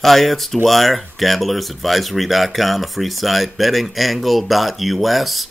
Hi, it's Dwyer, gamblersadvisory.com, a free site, bettingangle.us,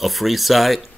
a free site.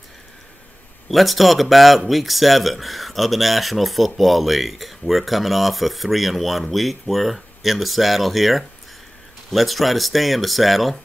Let's talk about week seven of the National Football League. We're coming off a three and one week. We're in the saddle here. Let's try to stay in the saddle.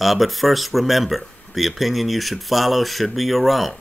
Uh, but first, remember the opinion you should follow should be your own.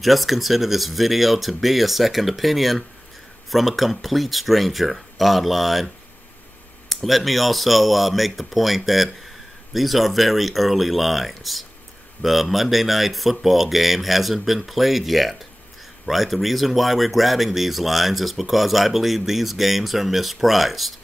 Just consider this video to be a second opinion from a complete stranger online let me also uh, make the point that these are very early lines. The Monday night football game hasn't been played yet, right? The reason why we're grabbing these lines is because I believe these games are mispriced.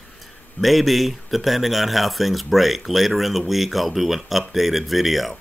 Maybe, depending on how things break, later in the week I'll do an updated video.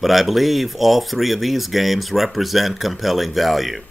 But I believe all three of these games represent compelling value.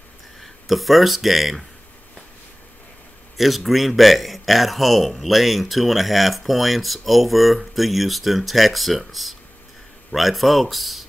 The first game is Green Bay at home, laying two and a half points over the Houston Texans. Right, folks?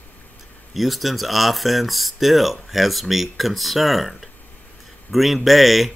Houston's offense still has me concerned. Green Bay,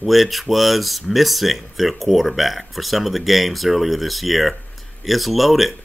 which was missing their quarterback for some of the games earlier this year, is loaded.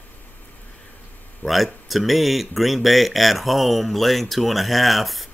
Right? To me, Green Bay at home, laying two and a half,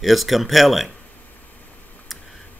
is compelling.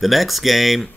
The next game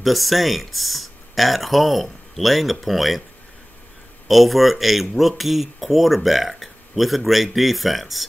the Saints at home, laying a point over a rookie quarterback with a great defense,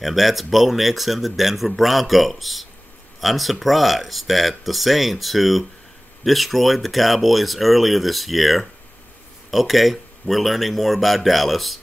and that's Bo Nix and the Denver Broncos. I'm surprised that the Saints, who destroyed the Cowboys earlier this year, okay, we're learning more about Dallas,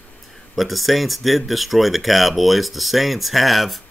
but the Saints did destroy the Cowboys. The Saints have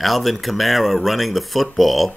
Alvin Kamara running the football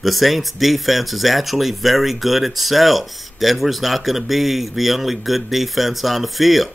the Saints defense is actually very good itself. Denver's not going to be the only good defense on the field.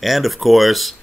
And of course,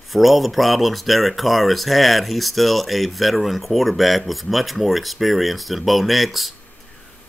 for all the problems Derek Carr has had, he's still a veteran quarterback with much more experience than Bo Nix,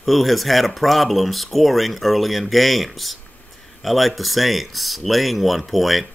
who has had a problem scoring early in games. I like the Saints laying one point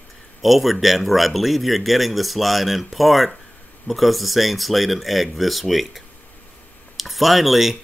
over Denver. I believe you're getting this line in part because the Saints laid an egg this week. Finally,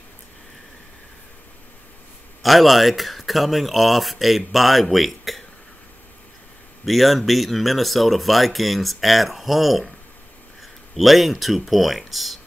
I like coming off a bye week. The unbeaten Minnesota Vikings at home, laying two points.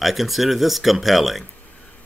I consider this compelling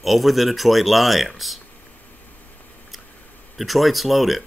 over the Detroit Lions. Detroit's loaded.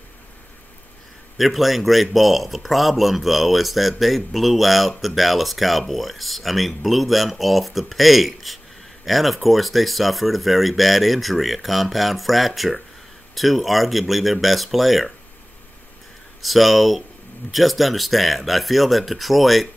They're playing great ball. The problem, though, is that they blew out the Dallas Cowboys. I mean, blew them off the page. And of course, they suffered a very bad injury, a compound fracture, to arguably their best player. So just understand, I feel that Detroit,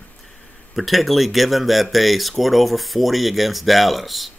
particularly given that they scored over 40 against Dallas,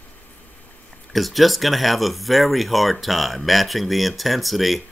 is just going to have a very hard time matching the intensity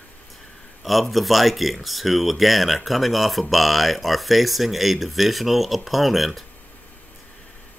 of the Vikings, who again are coming off a bye, are facing a divisional opponent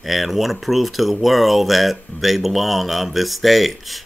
and want to prove to the world that they belong on this stage.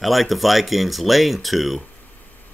I like the Vikings laying two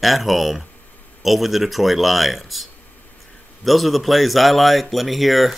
at home over the Detroit Lions. Those are the plays I like. Let me hear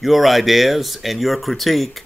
your ideas and your critique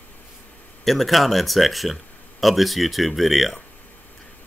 in the comment section of this YouTube video.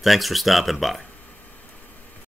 Thanks for stopping by.